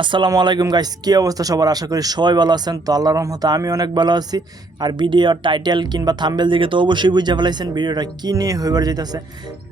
আসসালামু আলাইকুম গাইস কী অবস্থা সবার? আশা করি সবাই ভালো আছেন। তো আল্লাহ রহমতে আমি অনেক ভালো আছি। আর ভিডিওর টাইটেল কিংবা থাম্বেল দিকে তো অবশ্যই বুঝে ফেলাইছেন ভিডিওটা কী নিয়ে হইবার যেতেছে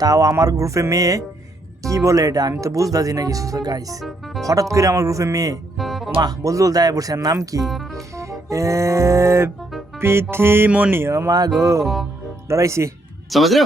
তাও আমার গ্রুপে মেয়ে কি বলে এটা? আমি তো বুঝতেছি না কিছু গাইস হঠাৎ করে আমার গ্রুপে মেয়ে মা বলতে বলতে দায়া পড়ছে। নাম কি? পিথিমণি মা গো। দাঁড়াইছি। ডরাইছি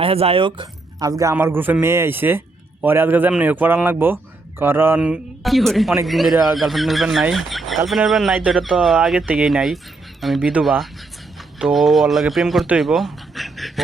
আচ্ছা যাই হোক আজকে আমার গ্রুপে মেয়ে আইছে। ওরে আজকে যেমনি পড়ান লাগবো কারণ অনেক দিন ধরে গার্লফ্রেন্ড গার্লফ্রেন্ড নাই। গার্লফ্রেন্ড গার্লফ্রেন্ড নাই তো এটা তো আগের থেকেই নাই আমি বিধবা। তো ওর লাগে প্রেম করতে হইব।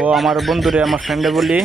ও আমার বন্ধুরে আমার ফ্রেন্ডে বলি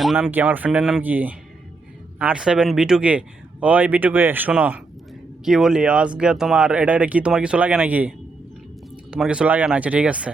এর নাম কি? আমার ফ্রেন্ডের নাম কি? আর সেভেন বিটুকে। ওই বিটুকে শোনো কি বলি আজকে তোমার এটা এটা কি তোমার কিছু লাগে নাকি? তোমার কিছু লাগে না? আচ্ছা ঠিক আছে।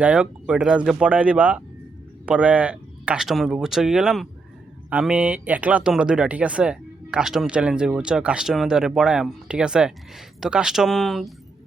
যাই হোক ওইটা আজকে পড়াই দিবা পরে কাস্টম হইব বুঝছ কি গেলাম? আমি একলা তোমরা দুইটা, ঠিক আছে? কাস্টম চ্যালেঞ্জ হইব, বুঝছ? কাস্টমের ওরে পড়ায়াম ঠিক আছে? তো কাস্টম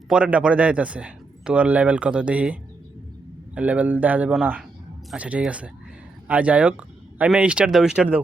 পরেরটা পরে দেখাইতেছে। তোর লেভেল কত দেখি? লেভেল দেখা যাবে না। আচ্ছা ঠিক আছে। আর যাই হোক, আমি স্টার দাও স্টার দাও।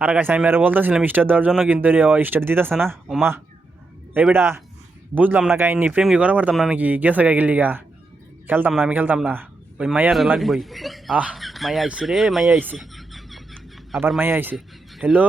আর কাছে আমি আরও বলতেছিলাম স্টার দেওয়ার জন্য, কিন্তু স্টার দিতেছে না। ও মা। এই বেটা, বুঝলাম না কাহিনি। প্রেম কি করা পারতাম না নাকি? গেছে গাই গেলি গা। খেলতাম না, আমি খেলতাম না। ওই মাইয়ার লাগবই। আহ, মাইয়া আইসি রে, মাইয়া আইছে। আবার মাইয়া আইছে। হ্যালো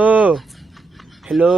হ্যালো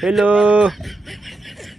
হ্যালো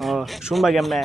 ও, শুনবা কেমনে?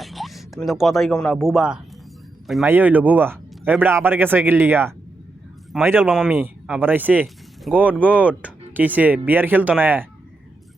তুমি তো কথাই কম না, বুবা। ওই মাইয়া হইল বুবা। ওই বেটা, আবার গেছে গেলি গা মাই ডালবাম আমি, আবার আইছে। গোট গোট। কিসে বিয়ার খেলতো না?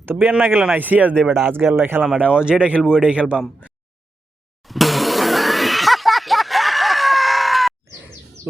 তো বিয়ার না খেলে নাই সিয়াস দে বেটা, আজকে খেলাম এটা ও যেটা খেলব ওইটাই খেলবাম।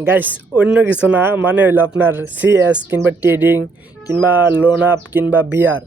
গাইস অন্য কিছু না মানে হইল আপনার সিএস কিংবা ট্রেডিং কিংবা লোন আপ কিংবা বিয়ার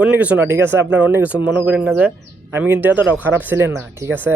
অন্য কিছু না, ঠিক আছে? আপনার অন্য কিছু মনে করেন না যে, আমি কিন্তু এতটাও খারাপ ছিলেন না, ঠিক আছে?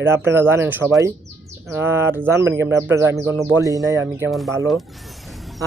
এটা আপনারা জানেন সবাই। আর জানবেন কেমন আপনারা আমি কোনো বলি নাই, আমি কেমন ভালো।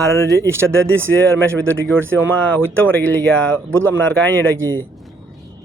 আর স্টার দিয়ে দিছি, আর মেসের ভিতরে উঠছি ওমা, হইতে পারে গেলি গা বুঝলাম না, আর কাহিনিটা কি?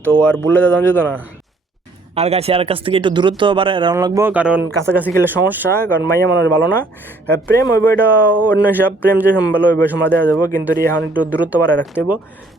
তো আর বললে তো যেত না। আর কাছে আর কাছ থেকে একটু দূরত্ব বাড়ে রাখা লাগবো কারণ কাছাকাছি খেলে সমস্যা কারণ মাইয়া মানুষ ভালো না। হ্যাঁ, প্রেম ওই বইটা অন্য হিসাব প্রেম যে সময় ওই হইব সময় দেওয়া যাব কিন্তু এখন একটু দূরত্ব বাড়ায় রাখতে হইব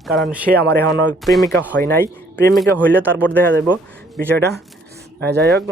কারণ সে আমার এখন প্রেমিকা হয় নাই। প্রেমিকা হইলে তারপর দেখা যাব বিষয়টা। হ্যাঁ, যাই হোক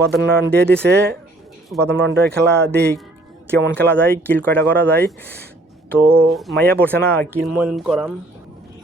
প্রথম রাউন্ড দিয়ে দিছে। প্রথম রাউন্ডে খেলা দেখি কেমন খেলা যায় কিল কয়টা করা যায়। তো মাইয়া পড়ছে না কিল মল করাম।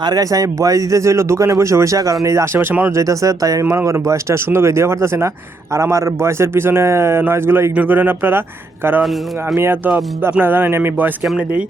আর গাইছে আমি বয়স দিতেছি হইল দোকানে বসে বসে, কারণ এই যে আশেপাশে মানুষ যাইতেছে, তাই আমি মনে করেন বয়সটা সুন্দর করে দিতে পারতেছি না। আর আমার বয়সের পিছনে নয়েজগুলো ইগনোর করেন আপনারা, কারণ আমি এত, আপনারা জানেন আমি বয়স কেমনে দিই।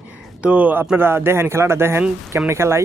তো আপনারা দেখেন, খেলাটা দেখেন কেমনে খেলাই।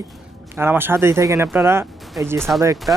আর আমার সাথেই থাকেন আপনারা, এই যে সাদা একটা।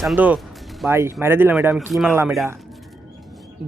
চান্দু, ভাই, মাইরে দিলাম এটা, আমি কী মানলাম এটা?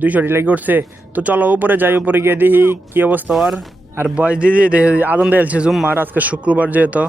দুইশো লেগে উঠছে। তো চলো উপরে যাই, উপরে গিয়ে দেখি কী অবস্থা আর আর বয়স দিদি দিয়ে দেখে, আদম দিয়েছে জুম্মার, আজকে শুক্রবার যেহেতু।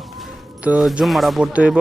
তো জুম্মারা পড়তে হইব।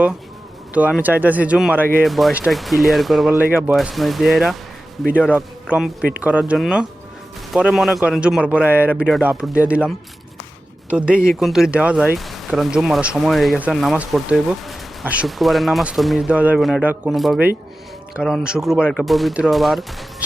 তো আমি চাইতেছি জুম্মার আগে বয়সটা ক্লিয়ার করবার লেগে, বয়স নয় দিয়ে এরা ভিডিওটা কমপ্লিট করার জন্য। পরে মনে করেন জুম্মার পরে এরা ভিডিওটা আপলোড দিয়ে দিলাম। তো দেখি কোন তুই দেওয়া যায়, কারণ জুম্মার সময় হয়ে গেছে, নামাজ পড়তে হইব। আর শুক্রবারের নামাজ তো মিস দেওয়া যাবে না এটা কোনোভাবেই, কারণ শুক্রবার একটা পবিত্র আবার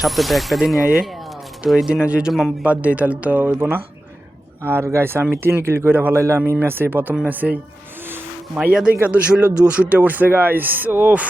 সপ্তাহে একটা দিনই আয়ে। তো এই দিনে যদি জুম্মা বাদ দিই তাহলে তো হইব না। আর গাইছে আমি তিন কিল করে ফেলাইলাম, এই ম্যাচেই প্রথম ম্যাচেই মাইয়া দেখা তো শরীর জোর ছুটে পড়ছে গাইস ওফ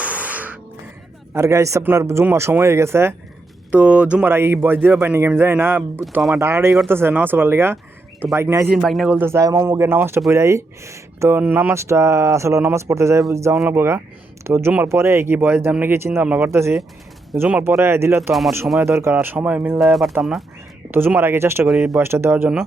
আর গাইস আপনার জুম্মার সময় হয়ে গেছে। তো জুম্মার আগে কি বয়স দিবে পাইনি আমি জানি না। তো আমার ডাকাডাকি করতেছে নামাজ পড়ার লেগা। তো বাইক নিয়ে আইসি বাইক নিয়ে বলতেছে আমি মামুকে নামাজটা পড়াই তো নামাজটা আসলে নামাজ পড়তে যাই যাওয়ান লাগবো গা। তো জুম্মার পরে কি বয়স দাম নাকি চিন্তা ভাবনা করতেছি। জুম্মার পরে দিলে তো আমার সময় দরকার, আর সময় মিললে পারতাম না। তো জুমার আগে চেষ্টা করি বয়সটা দেওয়ার জন্য।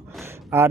আর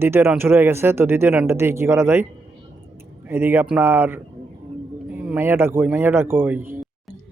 দ্বিতীয় রাউন্ড শুরু হয়ে গেছে, তো দ্বিতীয় রাউন্ডটা দিয়ে কী করা যায়? এদিকে আপনার মাইয়াটা কই মাইয়াটা কই?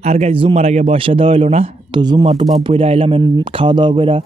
আর গাই জুম্মার আগে বয়সটা দেওয়া হইল না, তো জুম্মা টুমা পইরা আইলাম, এখন খাওয়া দাওয়া কইরা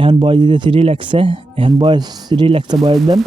এখন বয়স দিতে দিতেছি রিল্যাক্সে এখন বয়স রিল্যাক্সে বয়স দেন,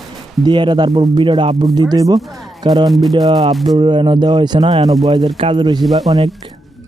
দিয়ে তারপর ভিডিওটা আপলোড দিতে হইব, কারণ ভিডিও আপলোড এনে দেওয়া হয়েছে না এন বয়সের কাজ রয়েছে বা অনেক,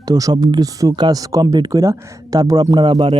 তো সব কিছু কাজ কমপ্লিট কইরা তারপর আপনার আবার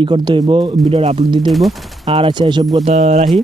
ই করতে হইব, ভিডিওটা আপলোড দিতে হইব। আর আছে এইসব কথা রাখি,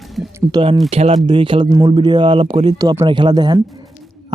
তো এখন খেলার দুই খেলার মূল ভিডিও আলাপ করি, তো আপনারা খেলা দেখেন।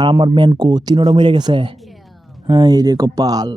আর আমার মেন কো তিনোটা মরে গেছে। হ্যাঁ এই রে কপাল।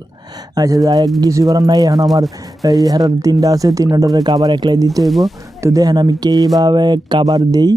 আচ্ছা যাই কিছু করার নাই। এখন আমার এই হারার তিনটা আছে তিনটারে কাবার একলাই দিতে হইব। তো দেখেন আমি কীভাবে কাবার দেই।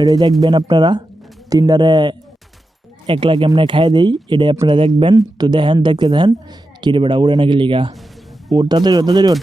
এটাই দেখবেন আপনারা। তিনটারে একলা কেমনে খাই দেই এটাই আপনারা দেখবেন। তো দেখেন দেখতে দেখেন কিরে বেটা উড়ে নাকি লিগা। ওর তাড়াতাড়ি ওঠ, তাড়াতাড়ি ওঠ।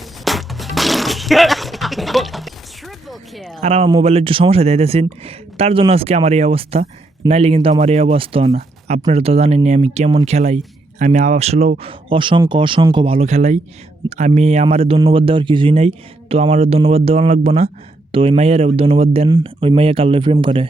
আর আমার মোবাইলে একটু সমস্যা দিতেছেন তার জন্য আজকে আমার এই অবস্থা। নাইলে কিন্তু আমার এই অবস্থা না। আপনারা তো জানেনই আমি কেমন খেলাই। আমি আসলেও অসংখ্য অসংখ্য ভালো খেলাই। আমি আমার ধন্যবাদ দেওয়ার কিছুই নাই। তো আমার ধন্যবাদ দেওয়া লাগবো না। তো ওই মাইয়ার ধন্যবাদ দেন। ওই মাইয়া কাল্লে প্রেম করে।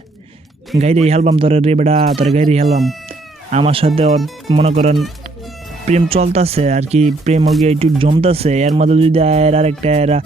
গাইরে হেলবাম তোর রে বেড়া, তোর গাইরে হেলবাম। আমার সাথে ওর মনে করেন প্রেম চলতেছে আর কি, প্রেম ওকে একটু জমতেছে। এর মধ্যে যদি এর আরেকটা এরা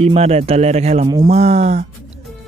ই মারে, তাহলে এরা খেলাম উমা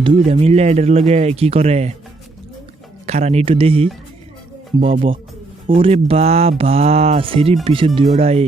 দুইটা মিললে এটার লগে কি করে? খারান একটু দেখি। ব ব ওরে বা সিঁড়ি পিছে দুইটাই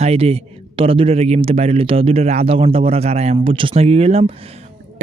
হাই রে, তোরা দুইটারে গেমতে বাইরে লই, তোরা দুইটারে আধা ঘণ্টা পরে গাড়ায়াম বুঝছস না কি গেলাম?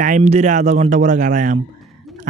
টাইম দিয়ে আধা ঘণ্টা পরে গাড়ায়াম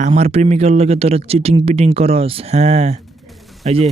আমার প্রেমিকার লগে তোরা চিটিং পিটিং করস হ্যাঁ। এই যে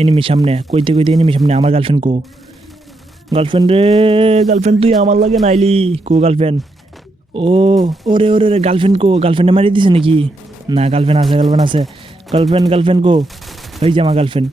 এনিমি সামনে, কইতে কইতে এনিমি সামনে, আমার গার্লফ্রেন্ড কো। গার্লফ্রেন্ড রে গার্লফ্রেন্ড তুই আমার লাগে নাইলি, কো গার্লফ্রেন্ড ও, ওরে ওরে গার্লফ্রেন্ড কো গার্লফ্রেন্ডে মারি দিছে নাকি? না গার্লফ্রেন্ড আছে গার্লফ্রেন্ড আছে। গার্লফ্রেন্ড গার্লফ্রেন্ড কো? ওই যে আমার গার্লফ্রেন্ড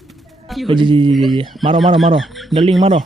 ওই জি জি জি জি মারো মারো মারো। ডার্লিং মারো।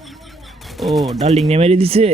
ও ডার্লিং নে মেরে দিছে।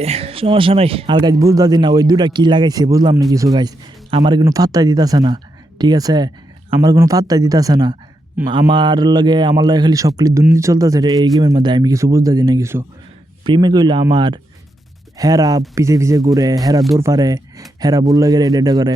সমস্যা নাই। আর গাছ বুঝতে দি না ওই দুটা কি লাগাইছে বুঝলাম না কিছু গাছ আমার কোনো পাত্তাই দিতেছে না। ঠিক আছে? আমার কোনো পাত্তাই দিতেছে না। আমার লগে আমার লগে খালি সবগুলি দুর্নীতি চলতেছে এই গেমের মধ্যে। আমি কিছু বুঝতে দিই না কিছু। প্রেমে কইলে আমার হেরা পিছে পিছে ঘুরে হেরা দৌড় পারে হেরা বললে গেলে এটা করে।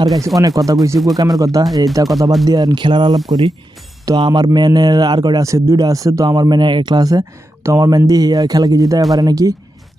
আর গাইছি অনেক কথা কইছি কামের কথা এইটা কথা বাদ দিয়ে খেলার আলাপ করি। তো আমার মেনের আর কটা আছে? দুইটা আছে, তো আমার মেনে একলা আছে তো আমার মেন দিয়ে খেলা কি জিতে পারে নাকি?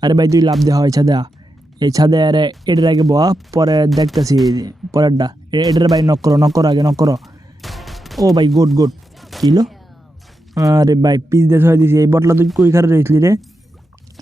আরে ভাই তুই লাভ দেওয়া হয় ছাদে। এই ছাদে আরে এটার আগে বয়া পরে দেখতেছি, পরেরটা। এটার ভাই নক করো নক করো, আগে নক করো। ও ভাই গুড গুড কিলো আরে ভাই পিস দিয়ে হয়ে দিছি। এই বটলা তুই কই খারে রয়েছিলি রে?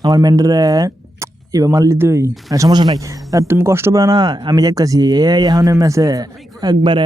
আমার মেন্ডারে এবার মারলি তুই। আর সমস্যা নাই। আর তুমি কষ্ট পাও না, আমি দেখতেছি, এই এখন ম্যাচে একবারে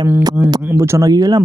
বুঝছ না কি গেলাম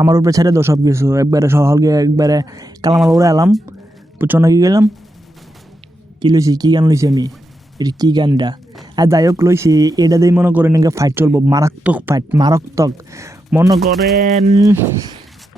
আমার উপরে ছেড়ে দাও সব কিছু একবারে সহলকে একবারে কালামাল উড়ে এলাম। বুঝছ না কি গেলাম কি লইছি, কি গান লইছি আমি? এটা কি গানটা? আর যাই হোক লইছি, এটা দিয়ে মনে করেন ফাইট চলবো, মারাত্মক ফাইট মারাত্মক। মনে করেন,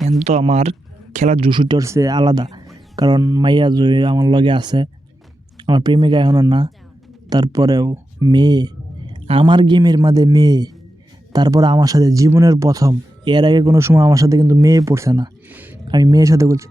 এখন তো আমার খেলার জুসুটি হচ্ছে আলাদা। কারণ মাইয়া জয় আমার লগে আছে। আমার প্রেমিকা এখনও না। তারপরেও মেয়ে, আমার গেমের মাঝে মেয়ে, তারপরে আমার সাথে জীবনের প্রথম। এর আগে কোনো সময় আমার সাথে কিন্তু মেয়ে পড়ছে না। আমি মেয়ের সাথে বলছি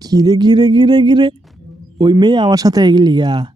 কিরে কিরে কিরে কিরে ওই মেয়ে আমার সাথে এগিয়ে গা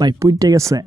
ভাই, পইটা গেছে।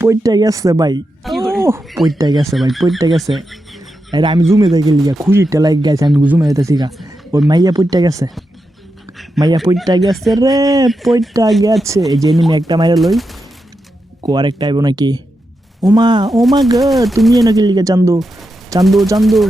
পইটা গেছে, ভাই। পইটা গেছে, ভাই, পইটা গেছে। আরে, আমি জুমে দেখে লিগা। খুশি টেলাই গেছে আমি জুমে যেতেছি গা। ওই মাইয়া পইটা গেছে। মাইয়া পইটা গেছে রে পইটা গেছে। এই যে এনিমি একটা মাইরা লই কো আরেকটা আইব নাকি? ওমা ওমা গ, তুমি নাকি লিখে চান্দু? চান্দু চান্দু।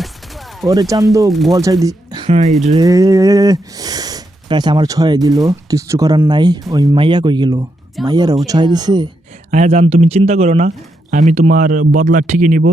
ওরে চান্দু গোল ছাই দি হাই রে। গাছ আমার ছয় দিল, কিচ্ছু করার নাই। ওই মাইয়া কই গেল? মাইয়ারাও ছয় দিছে? আয়া জান, তুমি চিন্তা করো না। আমি তোমার বদলা ঠিকই নিব।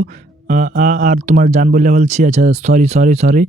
আর তোমার জান বলে বলছি আচ্ছা সরি সরি সরি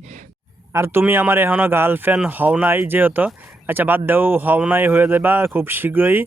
আর তুমি আমার এখনও গার্লফ্রেন্ড হও নাই যেহেতু। আচ্ছা বাদ দেও, হও নাই হয়ে যাবা খুব শীঘ্রই।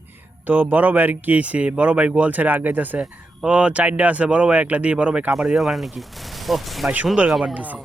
তো বড় ভাইয়ের কি হয়েছে বড় ভাই গোয়াল ছেড়ে আগাইতেছে ও চারটা আছে, বড় ভাই একলা দিয়ে বড় ভাই খাবার দিতে পারে নাকি? ও ভাই সুন্দর খাবার দিছে।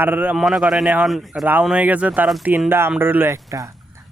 আর মনে করেন এখন রাউন্ড হয়ে গেছে, তারা তিনটা, আমরা রইল একটা।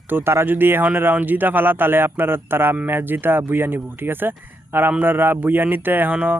তো তারা যদি এখন রাউন্ড জিতা ফেলা, তাহলে আপনারা, তারা ম্যাচ জিতা বুইয়া নিব, ঠিক আছে? আর আমরা বুইয়া নিতে এখনও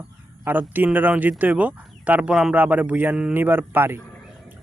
আরও তিনটা রাউন্ড জিততে হইব। তারপর আমরা আবার বুইয়া নিবার পারি।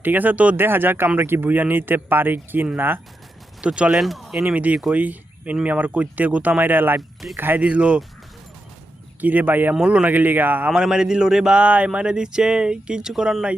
ঠিক আছে? তো দেখা যাক আমরা কি বুইয়া নিতে পারি কি না। তো চলেন এনিমি দিয়ে কই? এনিমি আমার কইতে গোতা মাইরা লাইভ খাই দিল কি রে ভাই মরলো নাকি লিগা? আমার মারি দিল রে ভাই মারে দিচ্ছে, কিচ্ছু করার নাই।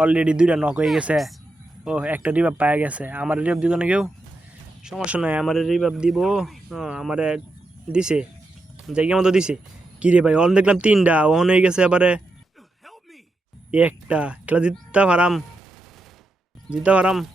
অলরেডি দুইটা নক হয়ে গেছে। ও, একটা রিভাব পাওয়া গেছে। আমার রিভাব দিত না কেউ? সমস্যা নাই, আমার রিভাব দিব। আমার দিছে। জায়গা মতো দিছে। কি রে ভাই, অন দেখলাম তিনটা, অন হয়ে গেছে এবারে একটা। খেলা জিততে পারাম। জিততে পারাম।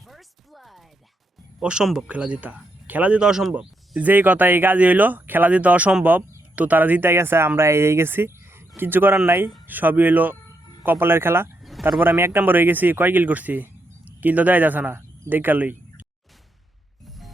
অসম্ভব খেলা জিতা। খেলা জিতা অসম্ভব। যেই কথা এই কাজই হইল, খেলা জিতা অসম্ভব। তো তারা জিতে গেছে, আমরা এই গেছি। কিছু করার নাই, সবই হইল কপালের খেলা। তারপর আমি এক নম্বর হয়ে গেছি, কয় কিল করছি? কিল তো দেওয়া যাচ্ছে না, দেখা লই।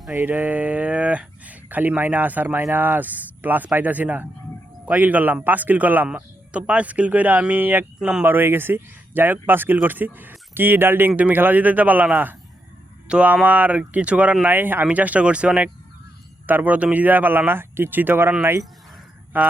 এই রে, খালি মাইনাস আর মাইনাস প্লাস পাইতাছি না। কয় কিল করলাম? পাঁচ কিল করলাম। তো পাঁচ কিল করে আমি এক নাম্বার হয়ে গেছি। যাই হোক, পাঁচ কিল করছি। কি ডাল্ডিং, তুমি খেলা জিতে পারলা না? তো আমার কিছু করার নাই, আমি চেষ্টা করছি অনেক। তারপরে তুমি দিতে পারলা না কিচ্ছুই তো করার নাই।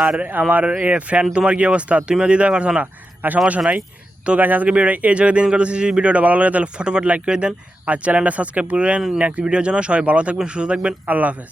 আর আমার এ ফ্যান তোমার কি অবস্থা? তুমিও দিতে পারছ না, আর সমস্যা নাই। তো গাছ আজকে ভিডিও এই জায়গায় দিন করতেছি। যদি ভিডিওটা ভালো লাগে, তাহলে ফটোফট লাইক করে দেন। আর চ্যানেলটা সাবস্ক্রাইব করে দেন। নেক্সট ভিডিওর জন্য সবাই ভালো থাকবেন, সুস্থ থাকবেন। আল্লাহ হাফেজ।